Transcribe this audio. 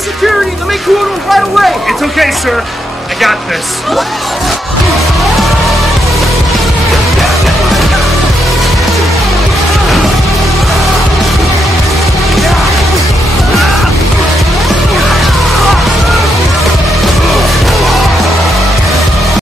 Security! Let me cool right away! It's okay, sir. I got this.